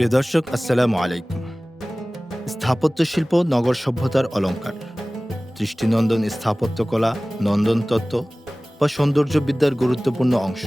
প্রিয় দর্শক, আসসালামু আলাইকুম। স্থাপত্য শিল্প, নগর সভ্যতার অলঙ্কার। দৃষ্টিনন্দন স্থাপত্যকলা নন্দন তত্ত্ব বা সৌন্দর্যবিদ্যার গুরুত্বপূর্ণ অংশ।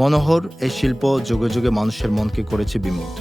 মনোহর এই শিল্প যুগে যুগে মানুষের মনকে করেছে বিমুগ্ধ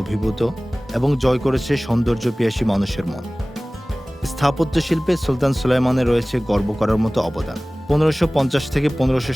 অভিভূত এবং জয় করেছে সৌন্দর্য পিয়াসী মানুষের মন। স্থাপত্য শিল্পে সুলতান সুলাইমানের রয়েছে গর্ব করার মতো অবদান। পনেরোশো থেকে পনেরোশো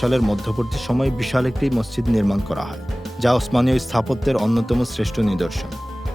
সালের মধ্যবর্তী সময়ে বিশাল একটি মসজিদ নির্মাণ করা হয়। যা ওসমানীয় স্থাপত্যের অন্যতম শ্রেষ্ঠ নিদর্শন।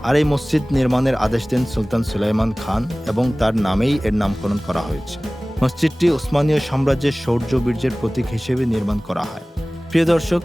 আর এই মসজিদ নির্মাণের আদেশ দেন সুলতান সুলাইমান খান এবং তার নামেই এর নামকরণ করা হয়েছে। মসজিদটি ওসমানীয় সাম্রাজ্যের শৌর্য বীর্যের প্রতীক হিসেবে নির্মাণ করা হয়। প্রিয় দর্শক,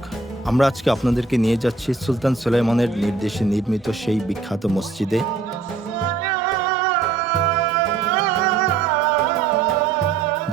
আমরা আজকে আপনাদেরকে নিয়ে যাচ্ছি সুলতান সুলাইমানের নির্দেশে নির্মিত সেই বিখ্যাত মসজিদে।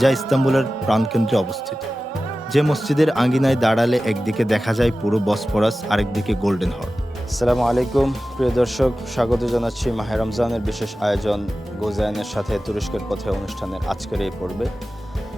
যা ইস্তাম্বুলের প্রাণকেন্দ্রে অবস্থিত। যে মসজিদের আঙ্গিনায় দাঁড়ালে একদিকে দেখা যায় পুরো বসফরাস, আরেকদিকে গোল্ডেন হর্ন আসসালামু আলাইকুম, প্রিয় দর্শক, স্বাগত জানাচ্ছি মাহে রমজানের বিশেষ আয়োজন গোজায়নের সাথে তুরস্কের পথে অনুষ্ঠানের আজকের এই পর্বে।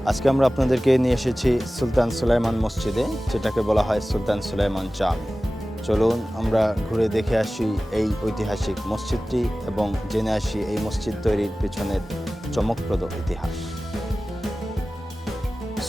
আজকে আমরা আপনাদেরকে নিয়ে এসেছি সুলতান সুলাইমান মসজিদে, যেটাকে বলা হয় সুলতান সুলাইমান জামি। চলুন আমরা ঘুরে দেখে আসি এই ঐতিহাসিক মসজিদটি এবং জেনে আসি এই মসজিদ তৈরির পেছনের চমকপ্রদ ইতিহাস।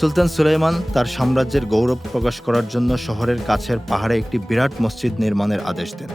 সুলতান সুলাইমান তার সাম্রাজ্যের গৌরব প্রকাশ করার জন্য শহরের কাছের পাহাড়ে একটি বিরাট মসজিদ নির্মাণের আদেশ দেন।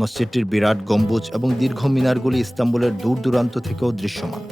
মসজিদটির বিরাট গম্বুজ এবং দীর্ঘ মিনারগুলি ইস্তাম্বুলের দূর দূরান্ত থেকেও দৃশ্যমান।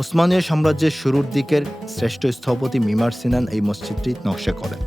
ওসমানীয় সাম্রাজ্যের শুরুর দিকের শ্রেষ্ঠ স্থপতি মিমার সিনান এই মসজিদটি নকশা করেন।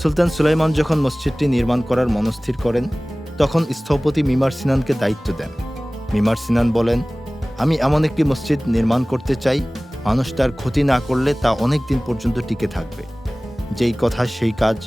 সুলতান সুলাইমান যখন মসজিদটি নির্মাণ করার মনস্থির করেন, তখন স্থপতি মিমার সিনানকে দায়িত্ব দেন। মিমার সিনান বলেন, আমি এমন একটি মসজিদ নির্মাণ করতে চাই মানুষ তার ক্ষতি না করলে তা অনেক দিন পর্যন্ত টিকে থাকবে। যেই কথা সেই কাজ।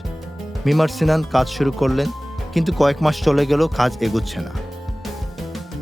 মিমার সিনান কাজ শুরু করলেন, কিন্তু কয়েক মাস চলে গেল, কাজ এগুচ্ছে না।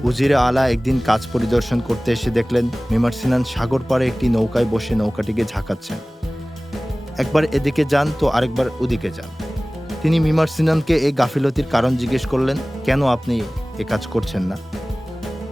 উজিরে আলা একদিন কাজ পরিদর্শন করতে এসে দেখলেন, মিমার সিনান সাগর পাড়ে একটি নৌকায় বসে নৌকাটিকে ঝাঁকাচ্ছেন। একবার এদিকে যান তো আরেকবার ওদিকে যান। তিনি মিমার সিনানকে এই গাফিলতির কারণ জিজ্ঞেস করলেন, কেন আপনি এ কাজ করছেন না?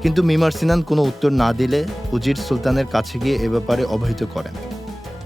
কিন্তু মিমার সিনান কোনো উত্তর না দিলে উজির সুলতানের কাছে গিয়ে এ ব্যাপারে অবহিত করেন।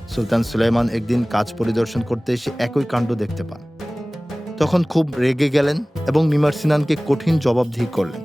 সুলতান সুলাইমান একদিন কাজ পরিদর্শন করতে এসে একই কাণ্ড দেখতে পান। তখন খুব রেগে গেলেন এবং মিমার সিনানকে কঠিন জবাবদিহি করলেন।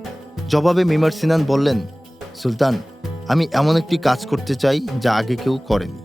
জবাবে মিমার সিনান বললেন, সুলতান, আমি এমন একটি কাজ করতে চাই যা আগে কেউ করেনি।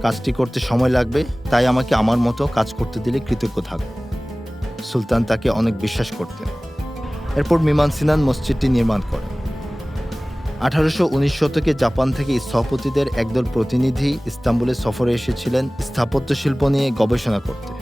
কাজটি করতে সময় লাগবে, তাই আমাকে আমার মতো কাজ করতে দিলে কৃতজ্ঞ থাকব। সুলতান তাকে অনেক বিশ্বাস করতেন। এরপর মিমান সিনান মসজিদটি নির্মাণ করেন। আঠারোশো উনিশ শতকে জাপান থেকে স্থপতিদের একদল প্রতিনিধি ইস্তাম্বুলে সফরে এসেছিলেন স্থাপত্য শিল্প নিয়ে গবেষণা করতে।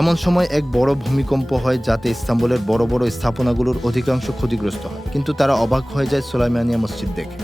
এমন সময় এক বড় ভূমিকম্প হয় যাতে ইস্তাম্বুলের বড় বড় স্থাপনাগুলোর অধিকাংশ ক্ষতিগ্রস্ত হয়, কিন্তু তারা অবাক হয়ে যায় সোলাইমানিয়া মসজিদ দেখে।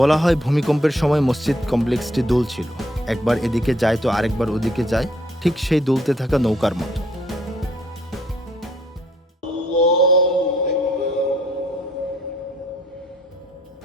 বলা হয় ভূমিকম্পের সময় মসজিদ কমপ্লেক্সটি দুল ছিল। একবার এদিকে যায় তো আরেকবার ওদিকে যায়, ঠিক সেই দুলতে থাকা নৌকার মতো।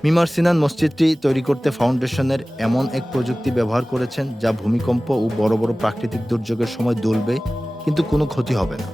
মিমার সিনান মসজিদটি তৈরি করতে ফাউন্ডেশনের এমন এক প্রযুক্তি ব্যবহার করেছেন যা ভূমিকম্প ও বড় বড় প্রাকৃতিক দুর্যোগের সময় দুলবে, কিন্তু কোনো ক্ষতি হবে না।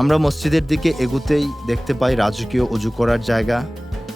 আমরা মসজিদের দিকে এগুতেই দেখতে পাই রাজকীয় অজু করার জায়গা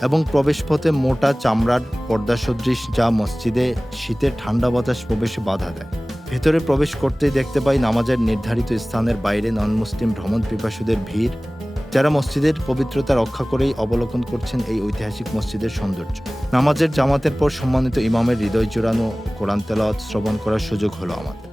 এবং প্রবেশপথে মোটা চামড়ার পর্দা সদৃশ যা মসজিদে শীতের ঠান্ডা বাতাস প্রবেশে বাধা দেয়। ভেতরে প্রবেশ করতেই দেখতে পাই নামাজের নির্ধারিত স্থানের বাইরে নন মুসলিম ভ্রমণ পিপাসুদের ভিড় যারা মসজিদের পবিত্রতা রক্ষা করেই অবলোকন করছেন এই ঐতিহাসিক মসজিদের সৌন্দর্য। নামাজের জামাতের পর সম্মানিত ইমামের হৃদয় জোড়ানো কোরআন তেলাওয়াত শ্রবণ করার সুযোগ হলো আমাদের।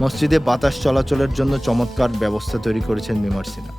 মসজিদে বাতাস চলাচলের জন্য চমৎকার ব্যবস্থা তৈরি করেছেন মিমার সিনা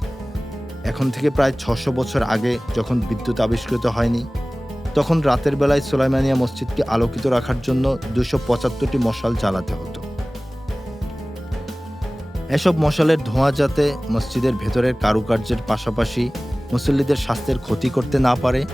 এখন থেকে প্রায় ছশো বছর আগে যখন বিদ্যুৎ আবিষ্কৃত হয়নি, তখন রাতের বেলায় সোলাইমানিয়া মসজিদকে আলোকিত রাখার জন্য দুশো পঁচাত্তরটি মশাল জ্বালাতে হতো। এসব মশালের ধোঁয়া যাতে মসজিদের ভেতরের কারুকার্যের পাশাপাশি মুসল্লিদের স্বাস্থ্যের ক্ষতি করতে না পারে,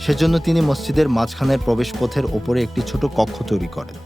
সেজন্য তিনি মসজিদের মাঝখানের প্রবেশপথের ওপরে একটি ছোট কক্ষ তৈরি করেন।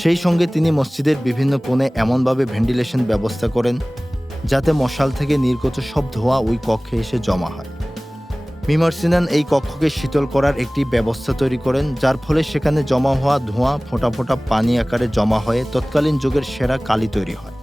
সেই সঙ্গে তিনি মসজিদের বিভিন্ন কোণে এমনভাবে ভেন্টিলেশন ব্যবস্থা করেন, যাতে মশাল থেকে নির্গত সব ধোঁয়া ওই কক্ষে এসে জমা হয়। মিমার সিনান এই কক্ষকে শীতল করার একটি ব্যবস্থা তৈরি করেন, যার ফলে সেখানে জমা হওয়া ধোঁয়া ফোঁটা ফোঁটা পানি আকারে জমা হয়ে তৎকালীন যুগের সেরা কালি তৈরি হয়।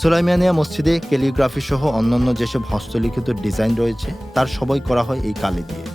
সুলাইমানিয়া মসজিদে ক্যালিগ্রাফি সহ অন্যান্য যেসব হস্তলিখিত ডিজাইন রয়েছে, তার সবই করা হয় এই কালি দিয়ে।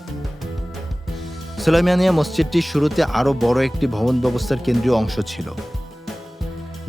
সুলাইমানিয়া মসজিদটি শুরুতে আরও বড় একটি ভবন ব্যবস্থার কেন্দ্রীয় অংশ ছিল,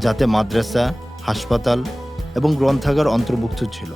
যাতে মাদ্রাসা, হাসপাতাল এবং গ্রন্থাগার অন্তর্ভুক্ত ছিল।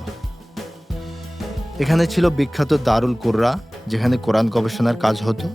এখানে ছিল বিখ্যাত দারুল কুররা, যেখানে কোরআন গবেষণার কাজ হতো।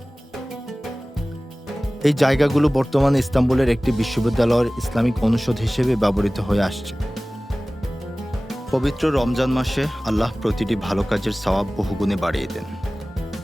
এই জায়গাগুলো বর্তমানে ইস্তাম্বুলের একটি বিশ্ববিদ্যালয়ের ইসলামিক অনুষদ হিসেবে ব্যবহৃত হয়ে আসছে। পবিত্র রমজান মাসে আল্লাহ প্রতিটি ভালো কাজের সওয়াব বহুগুণে বাড়িয়ে দেন।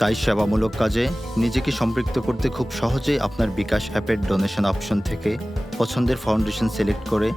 তাই সেবামূলক কাজে নিজেকে সম্পৃক্ত করতে খুব সহজেই আপনার বিকাশ অ্যাপের ডোনেশন অপশন থেকে পছন্দের ফাউন্ডেশন সিলেক্ট করে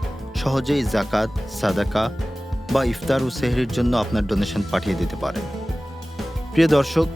সহজেই জাকাত, সাদাকা বা ইফতার ও সেহরির জন্য আপনার ডোনেশন পাঠিয়ে দিতে পারেন। প্রিয় দর্শক,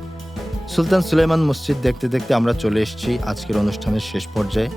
সুলতান সুলাইমান মসজিদ দেখতে দেখতে আমরা চলে এসেছি আজকের অনুষ্ঠানের শেষ পর্যায়ে।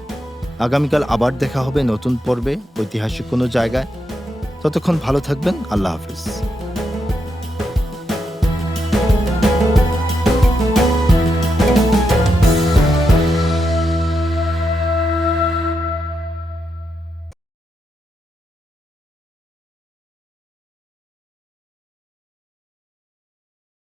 আগামীকাল আবার দেখা হবে নতুন পর্বে ঐতিহাসিক কোনো জায়গায়। ততক্ষণ ভালো থাকবেন, আল্লাহ হাফিজ।